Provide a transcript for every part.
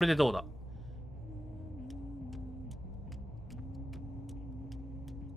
れでどうだ？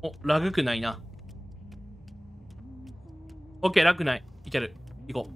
お、ラグくないな。オッケー、ラグない。いける。行こ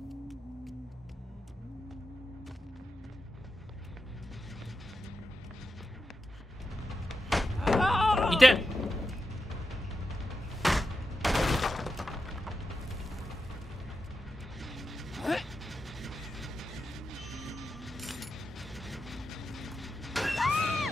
う。いて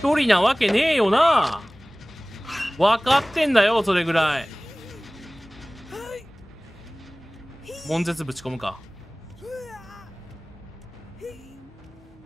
一人なわけねえよな。分かってんだよそれぐらい。悶絶ぶち込むか。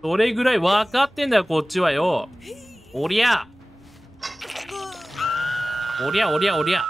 それぐらい分かってんだよこっちはよ。おりゃ。おりゃおりゃおりゃ。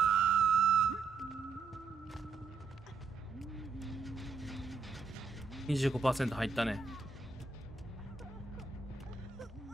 25%入ったね。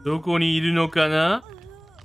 どこにいるのかな？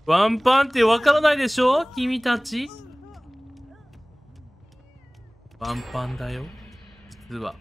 ワンパンってわからないでしょ？君たち。ワンパンだよ。実は。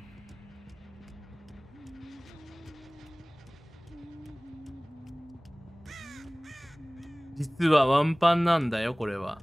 実はワンパンなんだよこれは。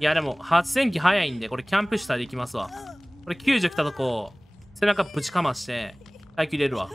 いやでも発電機早いんでこれキャンプしたらできますわ。これ救助来たとこ背中ぶちかまして耐久入れるわ。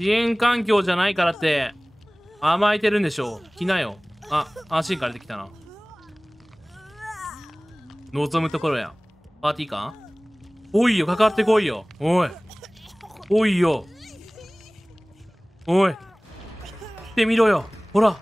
支援環境じゃないからって甘えてるんでしょう。来なよ。あ安心からできたな。望むところや。パーティーか？おいよかかってこいよ。おい。おいよ。おい。来てみろよ。ほら。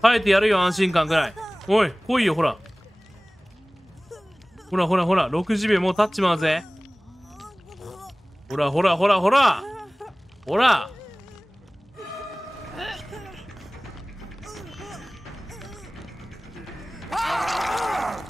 耐えてやるよ安心感ぐらい。おい来いよほら。ほらほらほら。60秒もう経っちまうぜ。ほらほらほらほら。ほら。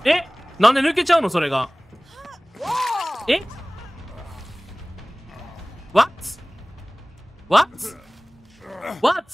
え？なんで抜けちゃうの？それが。え？What? What? What?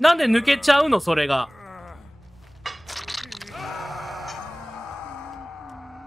なんで抜けちゃうの？それが。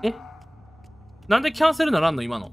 え？なんでキャンセルならんの？今の。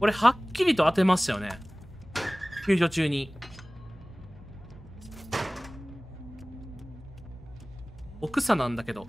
これはっきりと当てましたよね。救助中に。奥さなんだけど。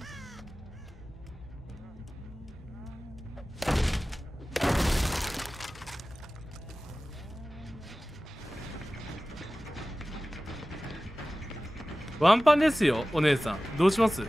ワンパンですよお姉さん。どうします？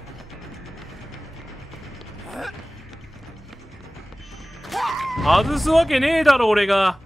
外すわけねえだろ俺が。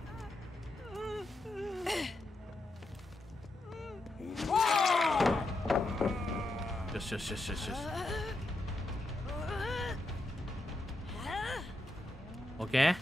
しよしよしよし。オッケー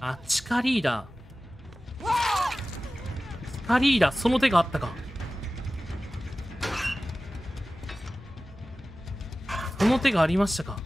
あ地下リーダー。地下リーダーその手があったか。その手がありましたか？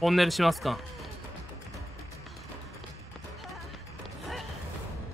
トンネルしますか。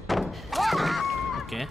オッケー。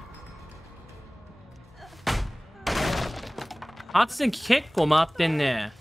発電機結構回ってんね。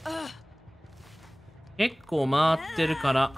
結構回ってるから。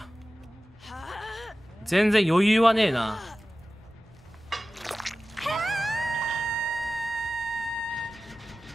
全然余裕はねえな。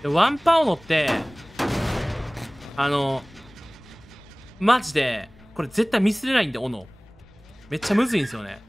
でワンパオノってあのマジでこれ絶対ミスれないんで斧。めっちゃむずいんですよね。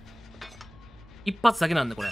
一発だけなんでこれ。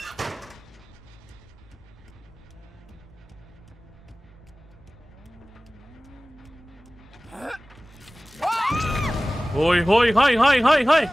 おいおいはいはいはいはい。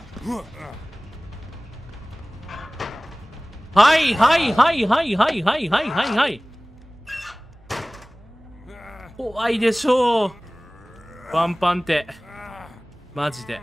はいはいはいはいはいはいはい。はいはい怖いでしょう。ワンパンってマジで。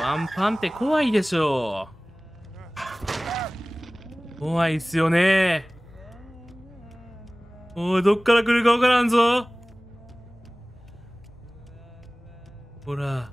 ワンパンって怖いでしょ。う怖いっすよね。おいどっから来るかわからんぞ。ほら。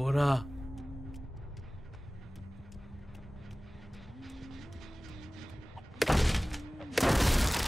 ほら。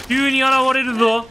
急に現れるぞ。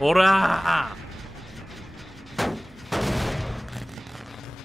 ほら。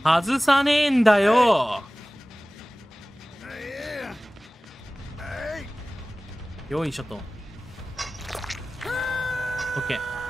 外さねえんだよ。よいしょと。オッケー。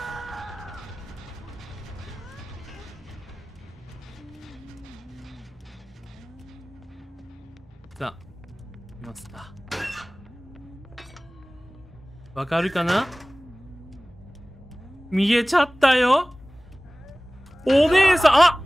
わかるかな？見えちゃったよ。お姉さんあ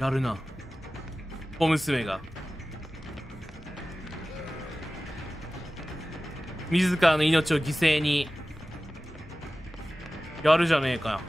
やるな。小娘が。自らの命を犠牲に。やるじゃねえか。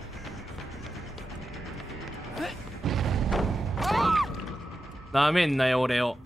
なめんなよ俺を。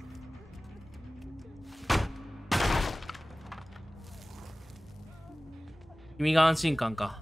君が安心感か。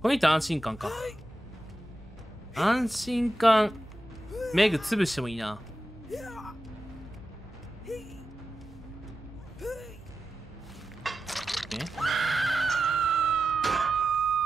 この人安心感か。安心感メグ潰してもいいな。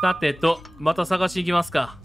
さてとまた探し行きますか。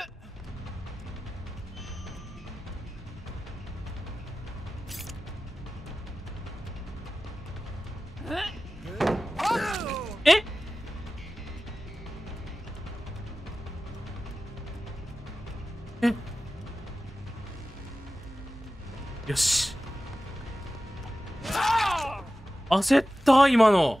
焦った今の。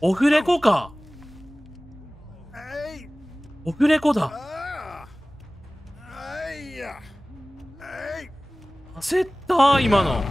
オフレコか。オフレコだ。焦った今の。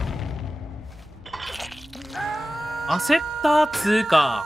焦ったっつうか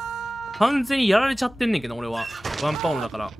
完全にやられちゃってんねんけど俺は。ワンパウンだから。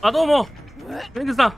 あどうも。メグさん。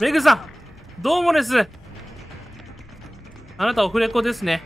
メグさんどうもです。あなたオフレコですね。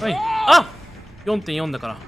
はい。あ4.4だから。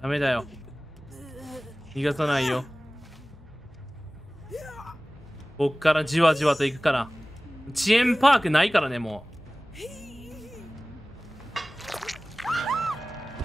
ダメだよ。逃がさないよ。こっからじわじわと行くから。遅延パークないからねも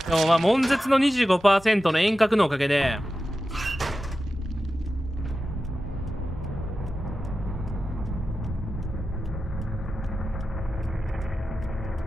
う。でもまあ悶絶の25%の遠隔のおかげで。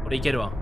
これいけるわ。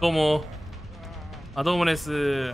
どうも。あどうもです。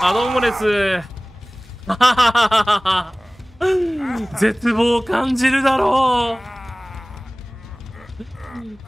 あどうもです。絶望を感じるだろ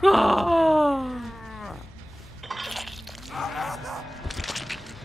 う。あ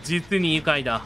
実に愉快だ。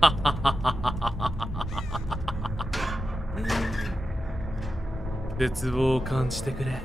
ハハハハハハハハハ絶望を感じてくれ。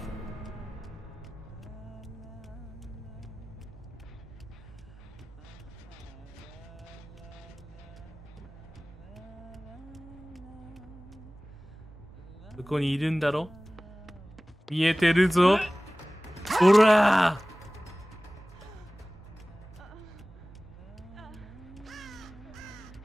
ここにいるんだろ？見えてるぞ。ほら！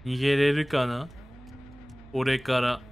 逃げれるかな？俺から。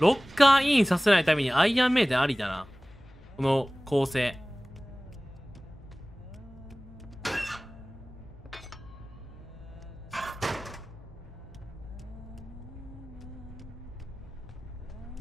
ロッカーインさせないためにアイアンメイデンありだな。この構成。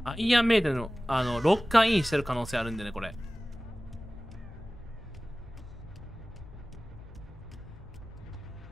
アイアンメイデンの、あの、ロッカーインしてる可能性あるんでね、これ。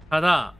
ただ、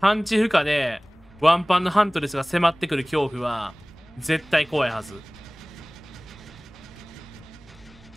パンチ負荷で、ワンパンのハントレスが迫ってくる恐怖は、絶対怖いはず。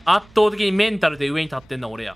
圧倒的にメンタルで上に立ってんの俺や。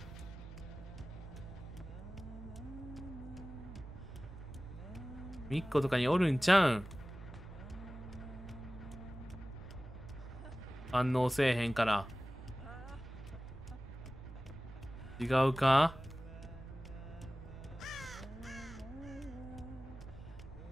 ミッコとかにおるんちゃうん？反応せえへんから。違うか？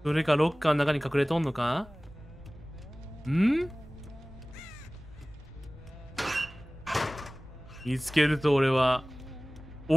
どれかロッカーの中に隠れとんのか？ん？見つけると俺は。お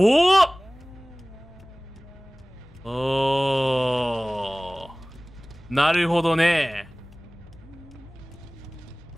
おおなるほどね。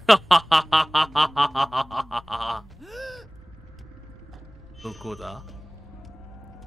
どこだ？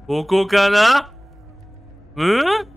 ここかな？うん？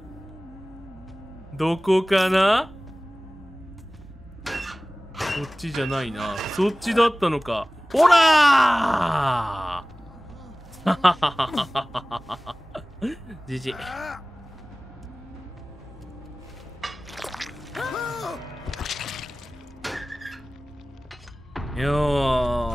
どこかな？ちじゃないな。そっちだったのか。ほらー じじ。よ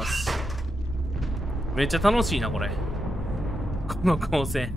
ーし。めっちゃ楽しいな、これ。この構成。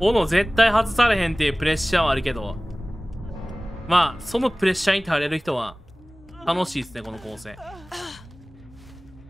斧絶対外されへんっていうプレッシャーはあるけど、まあ、そのプレッシャーに耐えれる人は楽しいですね、この構成。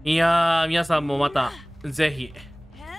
いやー、皆さんもまた、ぜひ、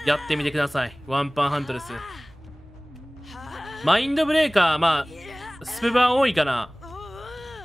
やってみてください。ワンパンハントレス。マインドブレーカー、まあ、スペバー多いから、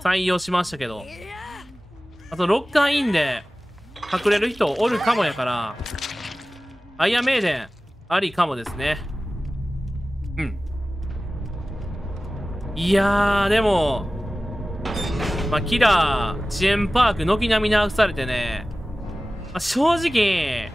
採用しましたけど、あと、ロッカーインで隠れる人おるかもやから、アイアンメイデン、ありかもですね。うん。いやー、でも、まあ、キラー、遅延パーク、軒並み直されてね、まあ、正直、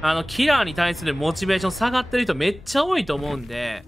あの、キラーに対するモチベーション下がってる人めっちゃ多いと思うんで、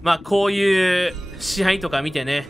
まあ、こういう試合とか見てね、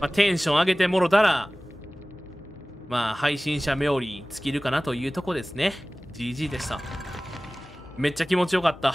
まあ、テンション上げてもろたら、まあ、配信者冥利尽きるかなというとこですね。GG でした。めっちゃ気持ちよかった。